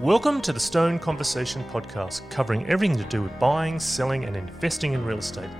Welcome to the Stone Conversation podcast, covering everything to do with buying, selling, and investing in real estate.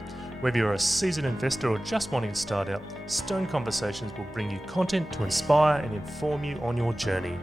Whether you're a seasoned investor or just wanting to start out, Stone Conversations will bring you content to inspire and inform you on your journey.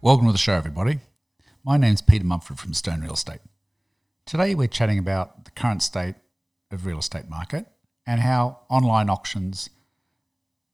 Welcome to the show, everybody. My name's Peter Mumford from Stone Real Estate. Today, we're chatting about the current state of real estate market and how online auctions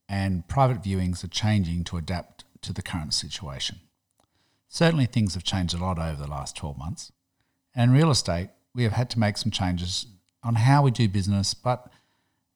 and private viewings are changing to adapt to the current situation. Certainly, things have changed a lot over the last 12 months. And real estate, we have had to make some changes on how we do business, but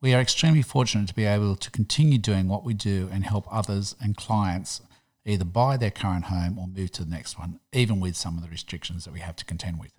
we are extremely fortunate to be able to continue doing what we do and help others and clients either buy their current home or move to the next one, even with some of the restrictions that we have to contend with.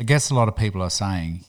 I guess a lot of people are saying,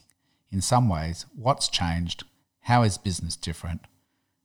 in some ways, what's changed, how is business different,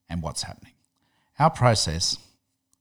and what's happening. Our process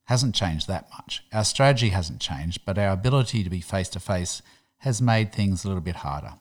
hasn't changed that much. Our strategy hasn't changed, but our ability to be face to face has made things a little bit harder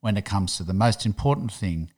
when it comes to the most important thing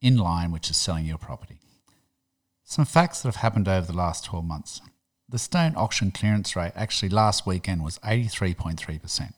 in line, which is selling your property. Some facts that have happened over the last 12 months. The stone auction clearance rate actually last weekend was 83.3%.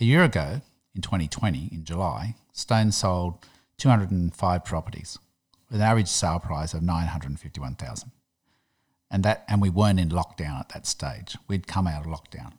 A year ago, in 2020, in July, Stone sold 205 properties with an average sale price of 951,000 and that and we weren't in lockdown at that stage. We'd come out of lockdown.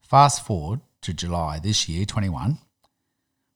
Fast forward to July this year, 21,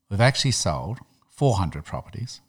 we've actually sold 400 properties,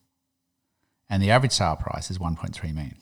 and the average sale price is 1.3 million.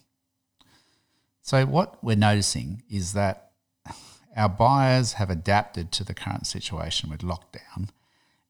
So what we're noticing is that our buyers have adapted to the current situation with lockdown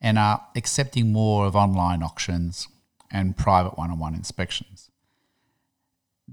and are accepting more of online auctions and private one-on-one inspections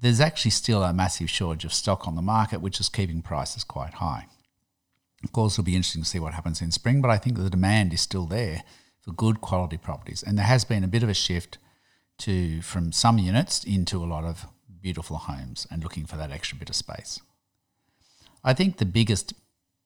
there's actually still a massive shortage of stock on the market, which is keeping prices quite high. Of course, it'll be interesting to see what happens in spring, but I think the demand is still there for good quality properties. And there has been a bit of a shift to from some units into a lot of beautiful homes and looking for that extra bit of space. I think the biggest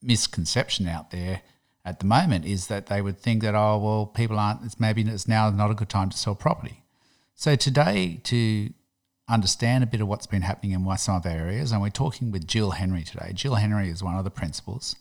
misconception out there at the moment is that they would think that oh well people aren't it's maybe it's now not a good time to sell property. So today to understand a bit of what's been happening in some of our areas. And we're talking with Jill Henry today. Jill Henry is one of the principals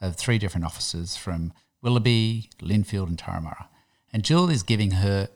of three different offices from Willoughby, Lindfield, and Turramurra. And Jill is giving her.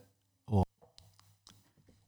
Well,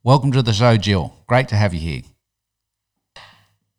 welcome to the show, Jill. Great to have you here.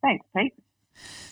Thanks, Pete.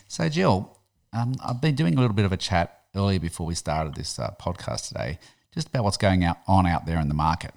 So, Jill, um, I've been doing a little bit of a chat earlier before we started this uh, podcast today, just about what's going out, on out there in the market.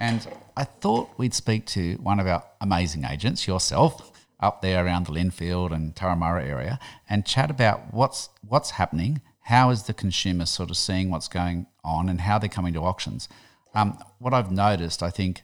And I thought we'd speak to one of our amazing agents, yourself, up there around the Lindfield and Turramurra area, and chat about what's what's happening. How is the consumer sort of seeing what's going on, and how they're coming to auctions? Um, what I've noticed, I think,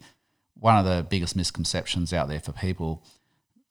one of the biggest misconceptions out there for people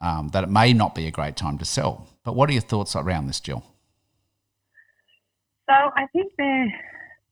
um, that it may not be a great time to sell. But what are your thoughts around this, Jill? So I think there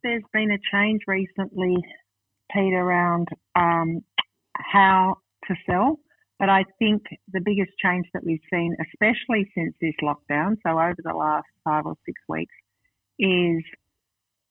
there's been a change recently Pete, around um, how to sell. But I think the biggest change that we've seen, especially since this lockdown, so over the last five or six weeks, is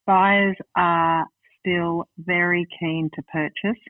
buyers are still very keen to purchase.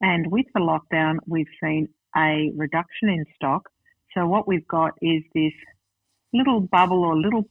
And with the lockdown, we've seen a reduction in stock. So what we've got is this little bubble or little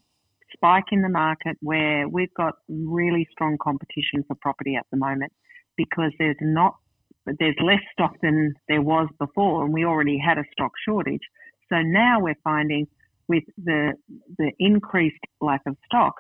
spike in the market where we've got really strong competition for property at the moment because there's not there's less stock than there was before, and we already had a stock shortage. So now we're finding with the the increased lack of stock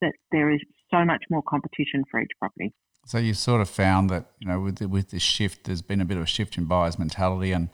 that there is so much more competition for each property. So you sort of found that you know with the, with this shift, there's been a bit of a shift in buyers' mentality, and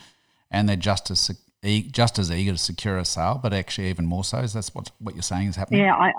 and they're just as just as eager to secure a sale, but actually even more so. Is that what what you're saying is happening? Yeah, I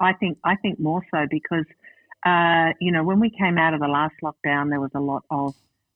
I think I think more so because uh, you know, when we came out of the last lockdown, there was a lot of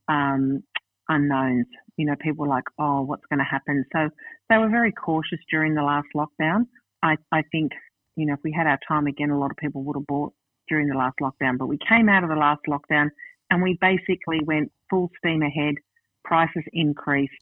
um, unknowns. You know, people like, oh, what's going to happen? So they were very cautious during the last lockdown. I, I think, you know, if we had our time again, a lot of people would have bought during the last lockdown. But we came out of the last lockdown and we basically went full steam ahead. Prices increased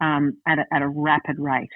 um, at, a, at a rapid rate.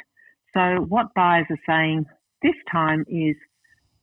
So what buyers are saying this time is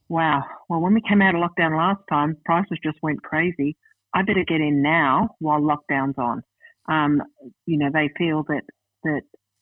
wow, well, when we came out of lockdown last time, prices just went crazy. I better get in now while lockdown's on. Um, you know, they feel that, that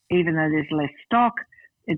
even though there's less stock,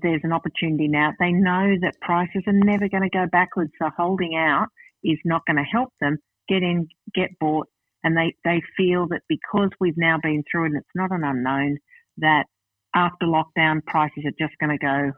there's an opportunity now. They know that prices are never going to go backwards, so holding out is not going to help them get in, get bought, and they, they feel that because we've now been through it and it's not an unknown, that after lockdown prices are just going to go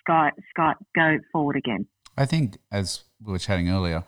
sky sky go forward again. I think as we were chatting earlier,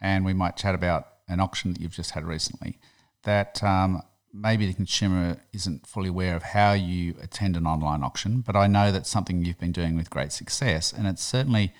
and we might chat about an auction that you've just had recently, that um, maybe the consumer isn't fully aware of how you attend an online auction, but I know that's something you've been doing with great success, and it's certainly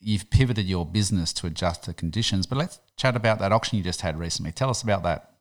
you've pivoted your business to adjust to conditions. But let's chat about that auction you just had recently. Tell us about that.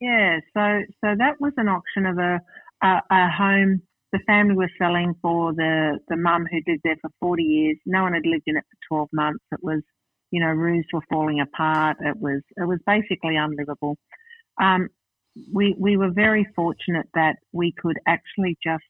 Yeah, so so that was an auction of a a, a home the family was selling for the the mum who lived there for 40 years. No one had lived in it for 12 months. It was, you know, roofs were falling apart. It was it was basically unlivable. Um, we we were very fortunate that we could actually just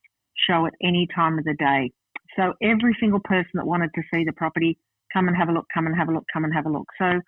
show it any time of the day. So every single person that wanted to see the property, come and have a look, come and have a look, come and have a look. So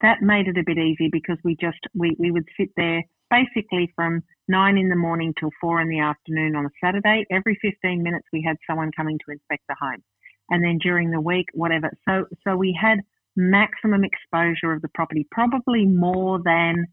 that made it a bit easy because we just we, we would sit there basically from nine in the morning till four in the afternoon on a Saturday. Every 15 minutes, we had someone coming to inspect the home. And then during the week, whatever. So, so we had maximum exposure of the property, probably more than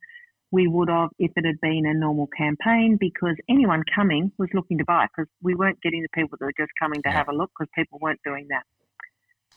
we would have if it had been a normal campaign because anyone coming was looking to buy because we weren't getting the people that were just coming to yeah. have a look because people weren't doing that.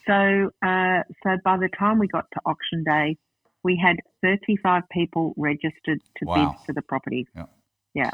So, uh, so by the time we got to auction day, we had 35 people registered to wow. bid for the property. Yeah. yeah.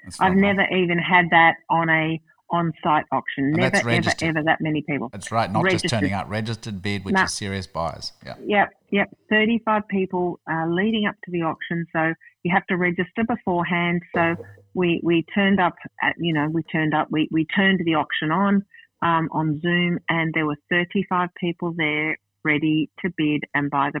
I've never even had that on a on-site auction. And never, ever, ever that many people. That's right. Not registered. just turning up. Registered bid, which is serious buyers. Yeah. Yep. Yep. 35 people uh, leading up to the auction. So you have to register beforehand. So we, we turned up, at, you know, we turned up, we, we turned the auction on um, on Zoom and there were 35 people there ready to bid and buy the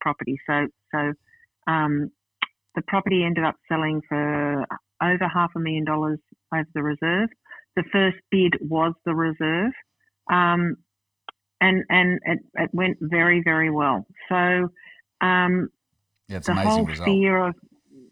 property. So, so um, the property ended up selling for over half a million dollars over the reserve. The first bid was the reserve, um, and and it, it, went very very well. So um, yeah, the whole result. fear of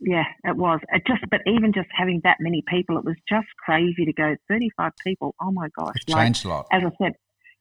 yeah, it was. It just, but even just having that many people, it was just crazy to go. Thirty-five people. Oh my gosh! It's like, changed a lot. As I said,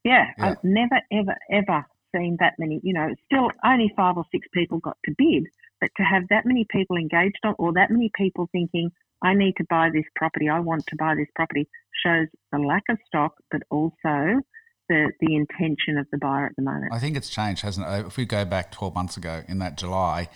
yeah, yeah, I've never, ever, ever seen that many, you know, still only five or six people got to bid, but to have that many people engaged on or that many people thinking, I need to buy this property, I want to buy this property, shows the lack of stock, but also the, the intention of the buyer at the moment. I think it's changed, hasn't it? If we go back 12 months ago in that July,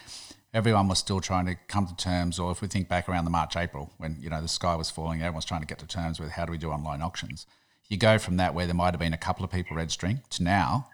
everyone was still trying to come to terms, or if we think back around the March, April, when, you know, the sky was falling, everyone was trying to get to terms with how do we do online auctions. You go from that where there might have been a couple of people registering to now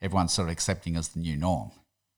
everyone's sort of accepting as the new norm.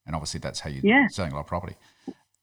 And obviously, that's how you're yeah. selling a lot of property.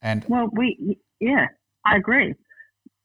And well, we yeah, I agree.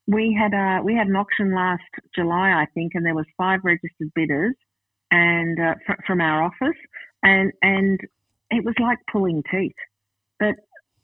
We had a we had an auction last July, I think, and there was five registered bidders, and uh, fr- from our office, and and it was like pulling teeth. But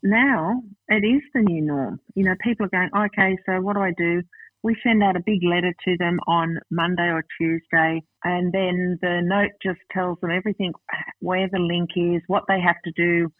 now it is the new norm. You know, people are going, okay, so what do I do? we send out a big letter to them on Monday or Tuesday, and then the note just tells them everything where the link is, what they have to do,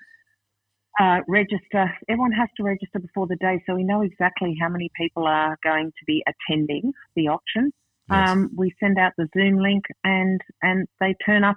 uh, register. Everyone has to register before the day, so we know exactly how many people are going to be attending the auction. Yes. Um, we send out the Zoom link, and and they turn up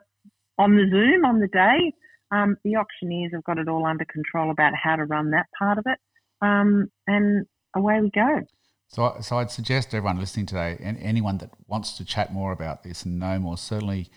on the Zoom on the day. Um, the auctioneers have got it all under control about how to run that part of it, um, and away we go. So, so I'd suggest everyone listening today, and anyone that wants to chat more about this and know more, certainly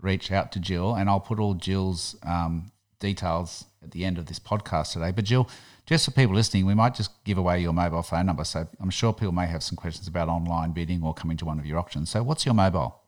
reach out to Jill, and I'll put all Jill's um, details at the end of this podcast today. But Jill, just for people listening, we might just give away your mobile phone number. So I'm sure people may have some questions about online bidding or coming to one of your auctions. So what's your mobile?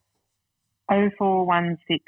0416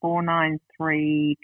493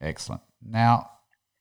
Excellent. Now,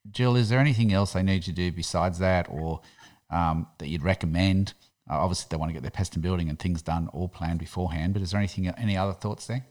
Jill, is there anything else they need to do besides that, or um, that you'd recommend? Uh, obviously, they want to get their pest and building and things done all planned beforehand. But is there anything, any other thoughts there?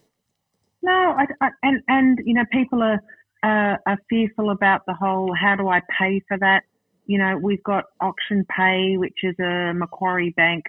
No, I, I, and and you know, people are uh, are fearful about the whole. How do I pay for that? You know, we've got Auction Pay, which is a Macquarie Bank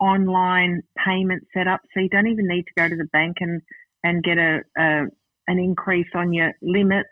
online payment setup, so you don't even need to go to the bank and and get a, a an increase on your limits.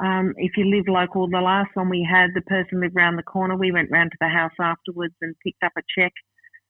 Um, if you live local, the last one we had, the person lived round the corner. We went round to the house afterwards and picked up a check,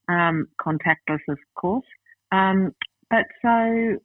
um, contactless, of course. Um, but so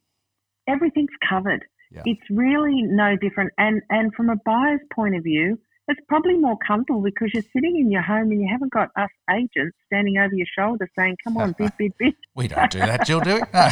everything's covered. Yeah. It's really no different. And and from a buyer's point of view, it's probably more comfortable because you're sitting in your home and you haven't got us agents standing over your shoulder saying, "Come on, bid, bid, bid." We don't do that, Jill, do we? No.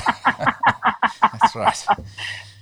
That's right.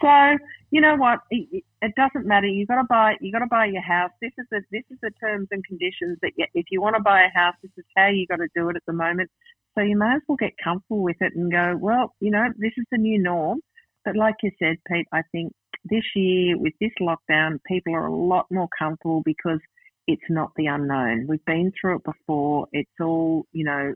So you know what? It, it doesn't matter. You got to buy. You got to buy your house. This is the this is the terms and conditions that you, if you want to buy a house, this is how you got to do it at the moment. So you may as well get comfortable with it and go, well, you know, this is the new norm. But like you said, Pete, I think this year with this lockdown, people are a lot more comfortable because it's not the unknown. We've been through it before. It's all, you know,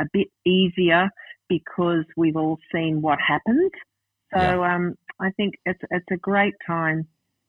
a bit easier because we've all seen what happened. So Yeah. um, I think it's it's a great time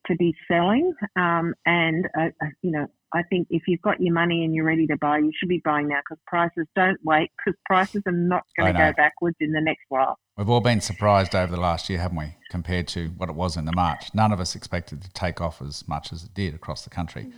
to be selling. Um, and uh, uh, you know, I think if you've got your money and you're ready to buy, you should be buying now because prices don't wait because prices are not going to go backwards in the next while. We've all been surprised over the last year, haven't we, compared to what it was in the March? None of us expected to take off as much as it did across the country.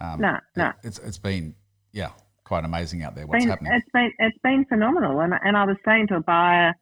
Um, No, no. it- it's it's been yeah quite amazing out there. What's been, happening? It's been it's been phenomenal, and and I was saying to a buyer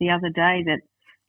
the other day that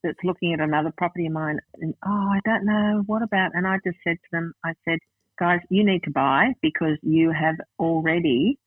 that's looking at another property of mine, and oh, I don't know what about, and I just said to them, I said, guys, you need to buy because you have already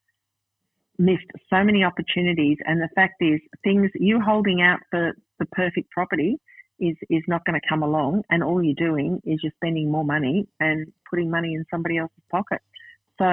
missed so many opportunities, and the fact is, things you holding out for the perfect property is is not going to come along, and all you're doing is you're spending more money and putting money in somebody else's pocket. So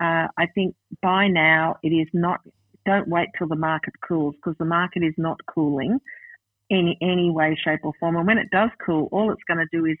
uh, I think by now it is not. Don't wait till the market cools because the market is not cooling any any way, shape, or form. And when it does cool, all it's going to do is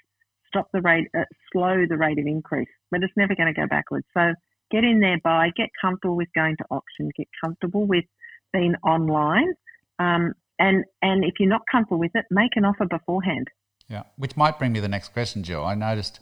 stop the rate, uh, slow the rate of increase, but it's never going to go backwards. So get in there, buy, get comfortable with going to auction, get comfortable with being online, um, and and if you're not comfortable with it, make an offer beforehand. Yeah, which might bring me the next question, Jill. I noticed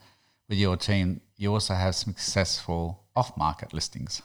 with your team, you also have some successful off-market listings,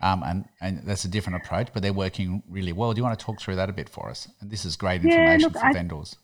um, and and that's a different approach, but they're working really well. Do you want to talk through that a bit for us? And this is great Yeah, information look, for I- vendors.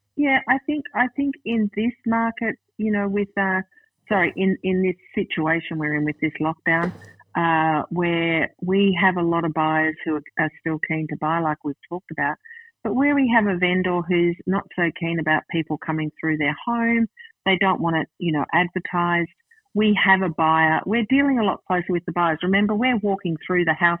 Yeah, I think I think in this market, you know, with uh, sorry, in in this situation we're in with this lockdown, uh, where we have a lot of buyers who are, are still keen to buy, like we've talked about, but where we have a vendor who's not so keen about people coming through their home, they don't want it, you know, advertised. We have a buyer. We're dealing a lot closer with the buyers. Remember, we're walking through the house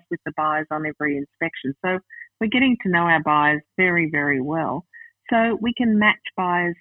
with the buyers on every inspection, so we're getting to know our buyers very, very well. So we can match buyers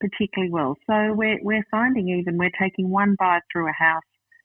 particularly well. So we're, we're finding even we're taking one buyer through a house,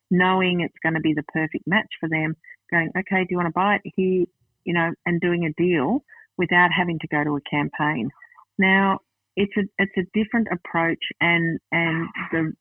knowing it's going to be the perfect match for them, going, okay, do you want to buy it here, you know, and doing a deal without having to go to a campaign. Now, it's a, it's a different approach and, and the,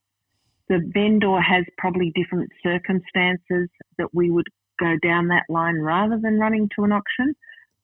the vendor has probably different circumstances that we would go down that line rather than running to an auction.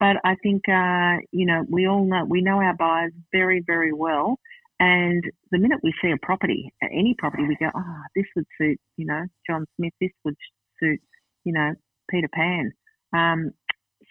But I think, uh, you know, we all know, we know our buyers very, very well. And the minute we see a property, any property, we go, oh, this would suit, you know, John Smith, this would suit, you know, Peter Pan. Um,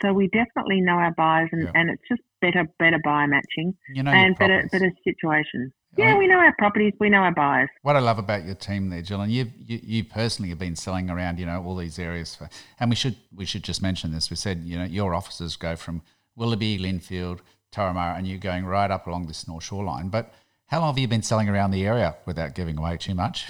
so we definitely know our buyers and, Yeah. and it's just better, better buyer matching You know and better, properties. better situation. I Yeah, mean- we know our properties, we know our buyers. What I love about your team there, Jill, and you, you, you personally have been selling around, you know, all these areas for, and we should we should just mention this. We said, you know, your offices go from Willoughby, Lindfield, Turramurra, and you're going right up along this North Shore line. But how long have you been selling around the area without giving away too much?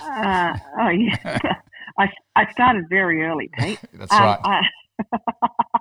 Uh, oh, yeah. I, I started very early, Pete. That's Um, right. I,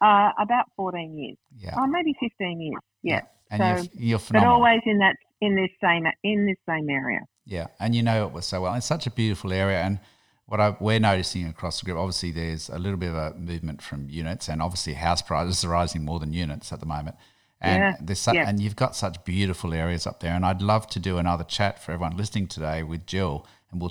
uh, about 14 years. yeah. Oh, maybe 15 years. Yeah. And so, you're, you're but always in that in this same in this same area. Yeah, and you know it was so well. It's such a beautiful area, and what I, we're noticing across the group, obviously, there's a little bit of a movement from units, and obviously, house prices are rising more than units at the moment. And Yeah, there's su- yeah. and you've got such beautiful areas up there, and I'd love to do another chat for everyone listening today with Jill, and we'll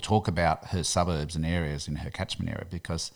talk about her suburbs and areas in her catchment area because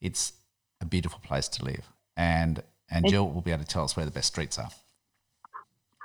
it's a beautiful place to live, and and Jill will be able to tell us where the best streets are.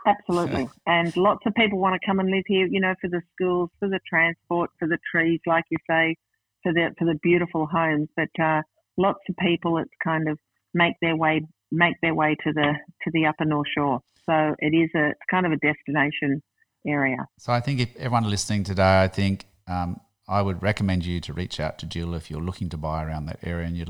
Absolutely. and lots of people want to come and live here, you know, for the schools, for the transport, for the trees, like you say, for the for the beautiful homes. But uh, lots of people, it's kind of make their way make their way to the to the upper North Shore. So it is a it's kind of a destination area. So I think if everyone listening today, I think um, I would recommend you to reach out to Jill if you're looking to buy around that area and you'd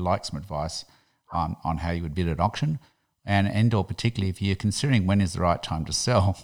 like some advice on, on how you would bid at auction. And and or particularly if you're considering when is the right time to sell,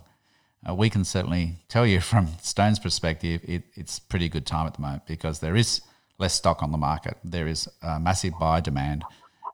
uh, we can certainly tell you from Stone's perspective, it, it's pretty good time at the moment because there is less stock on the market. There is a massive buy demand.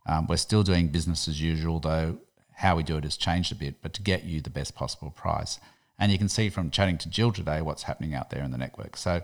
Um, we're still doing business as usual, though how we do it has changed a bit, but to get you the best possible price. And you can see from chatting to Jill today what's happening out there in the network. So,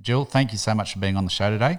Jill, thank you so much for being on the show today.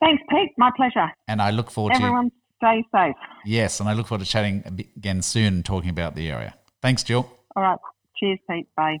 Thanks, Pete. My pleasure. And I look forward Everyone to stay safe. yes, and I look forward to chatting again soon and talking about the area. Thanks, Jill. All right. Cheers, Pete. Bye.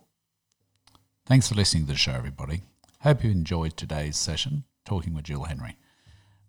Thanks for listening to the show, everybody. Hope you enjoyed today's session talking with Jill Henry.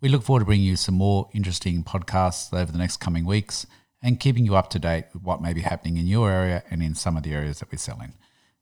We look forward to bringing you some more interesting podcasts over the next coming weeks and keeping you up to date with what may be happening in your area and in some of the areas that we sell in.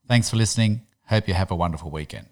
Thanks for listening. Hope you have a wonderful weekend.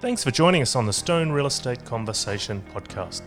Thanks for joining us on the Stone Real Estate Conversation podcast.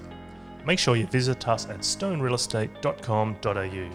Make sure you visit us at stonerealestate.com.au.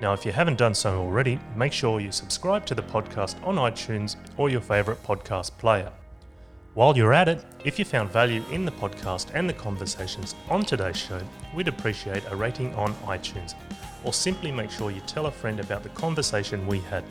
Now, if you haven't done so already, make sure you subscribe to the podcast on iTunes or your favourite podcast player. While you're at it, if you found value in the podcast and the conversations on today's show, we'd appreciate a rating on iTunes, or simply make sure you tell a friend about the conversation we had.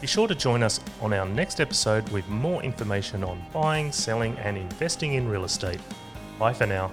Be sure to join us on our next episode with more information on buying, selling, and investing in real estate. Bye for now.